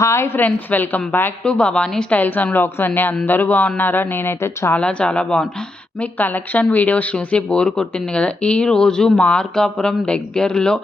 Hi friends welcome back to Bhavani styles and blogs అండి. అందరూ బాగున్నారా? నేనైతే చాలా చాలా బాగున్నా. మీకు కలెక్షన్ వీడియోస్ చూసి బోర్ కొట్టింది కదా. ఈరోజు మార్కాపురం దగ్గరలో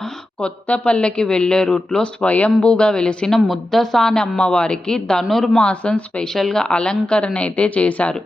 కొత్తపల్లెకి వెళ్ళే రూట్లో స్వయంభూగా వెలిసిన ముద్దసాని అమ్మవారికి ధనుర్మాసం స్పెషల్గా అలంకరణ అయితే చేశారు.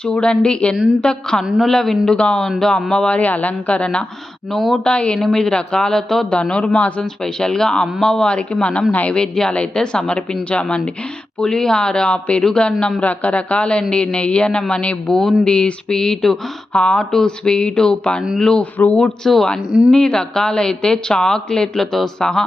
చూడండి ఎంత కన్నుల విందుగా ఉందో అమ్మవారి అలంకరణ. నూట ఎనిమిది రకాలతో ధనుర్మాసం స్పెషల్గా అమ్మవారికి మనం నైవేద్యాలు అయితే సమర్పించామండి. పులిహార పెరుగన్నం రకరకాలండి. నెయ్యనమని బూందీ స్వీటు హాటు స్వీటు పండ్లు ఫ్రూట్స్ అన్ని రకాలైతే చాక్లెట్లతో సహా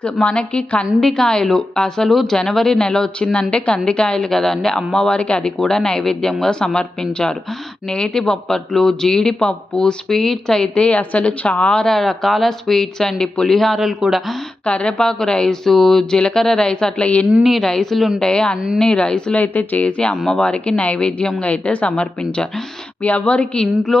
మనకి కందికాయలు అసలు జనవరి నెల వచ్చిందంటే కందికాయలు కదండి. అమ్మవారికి అది కూడా నైవేద్యంగా సమర్పించారు. నేతి బొప్పట్లు జీడిపప్పు స్వీట్స్ అయితే అసలు చాలా రకాల స్వీట్స్ అండి. పులిహారలు కూడా కర్రేపాకు రైసు జీలకర్ర రైస్ అట్లా ఎన్ని రైసులు ఉంటాయో అన్ని రైసులు అయితే చేసి అమ్మవారికి నైవేద్యంగా అయితే సమర్పించారు. ఎవరికి ఇంట్లో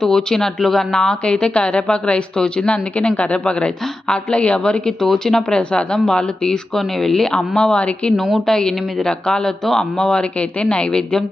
తోచినట్లుగా నాకైతే కర్రేపాకు రైస్ తోచింది అందుకే నేను కర్రేపాకు రైస్. అట్లా ఎవరికి తోచిన ప్రసాదం వాళ్ళు తీసుకొని వెళ్ళి అమ్మవారికి నూట ఎనిమిది రకాలతో అమ్మవారికి అయితే నైవేద్యం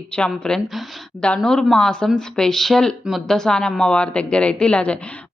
ఇచ్చాం ఫ్రెండ్స్. ధనుర్మాసం స్పెషల్ ముద్దసాని అమ్మవారి దగ్గర అయితే ఇలా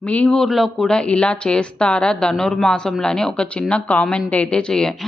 మీ ఊర్లో కూడా ఇలా చేస్తారా ధనుర్మాసంలో అని ఒక చిన్న కామెంట్ అయితే చేయండి.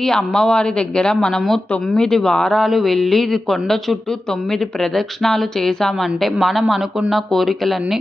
ఈ అమ్మవారి దగ్గర మనము తొమ్మిది వారాలు వెళ్ళి కొండ చుట్టూ తొమ్మిది ప్రదక్షిణాలు చేశామంటే మనం అనుకున్న కోరికలన్నీ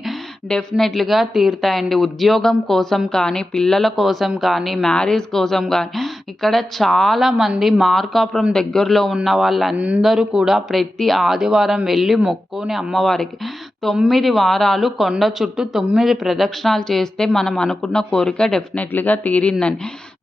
డెఫినెట్లీగా తీరుతాయండి. ఉద్యోగం కోసం కానీ పిల్లల కోసం కానీ మ్యారేజ్ కోసం కానీ ఇక్కడ చాలామంది మార్కాపురం దగ్గరలో ఉన్న వాళ్ళందరూ కూడా ప్రతి ఆదివారం వెళ్ళి మొక్కుని అమ్మవారికి తొమ్మిది వారాలు కొండ చుట్టూ తొమ్మిది ప్రదక్షిణాలు చేస్తే మనం అనుకున్న కోరిక డెఫినెట్లీగా తీరిందని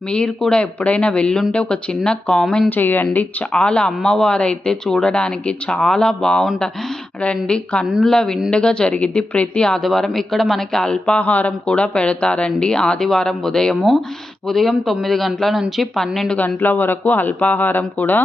మీరు కూడా ఎప్పుడైనా వెళ్ళుంటే ఒక చిన్న కామెంట్ చేయండి. చాలా అమ్మవారు అయితే చూడడానికి చాలా రండి. కళ్ళ విండుగా జరిగిద్ది ప్రతి ఆదివారం. ఇక్కడ మనకి అల్పాహారం కూడా పెడతారండి. ఆదివారం ఉదయము ఉదయం తొమ్మిది గంటల నుంచి పన్నెండు గంటల వరకు అల్పాహారం కూడా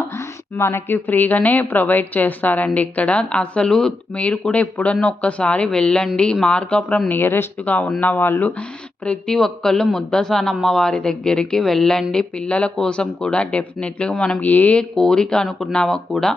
మనకి ఫ్రీగానే ప్రొవైడ్ చేస్తారండి ఇక్కడ. అసలు మీరు కూడా ఎప్పుడన్నా ఒక్కసారి వెళ్ళండి. మార్కాపురం నియరెస్ట్గా ఉన్న వాళ్ళు ప్రతి ఒక్కళ్ళు ముద్దసానమ్మ వారి దగ్గరికి వెళ్ళండి. పిల్లల కోసం కూడా డెఫినెట్లీగా మనం ఏ కోరిక అనుకున్నామో కూడా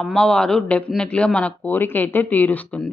అమ్మవారు డెఫినెట్లీగా మన కోరిక అయితే తీరుస్తుంది.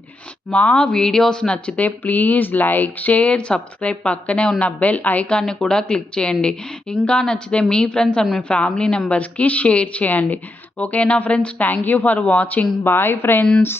మా వీడియోస్ నచ్చితే ప్లీజ్ లైక్ షేర్ సబ్స్క్రైబ్ పక్కనే ఉన్న బెల్ ఐకాన్ని కూడా క్లిక్ చేయండి. ఇంకా నచ్చితే మీ ఫ్రెండ్స్ అండ్ మీ ఫ్యామిలీ మెంబర్స్కి షేర్ చేయండి. ఓకేనా friends? Thank you for watching. Bye friends.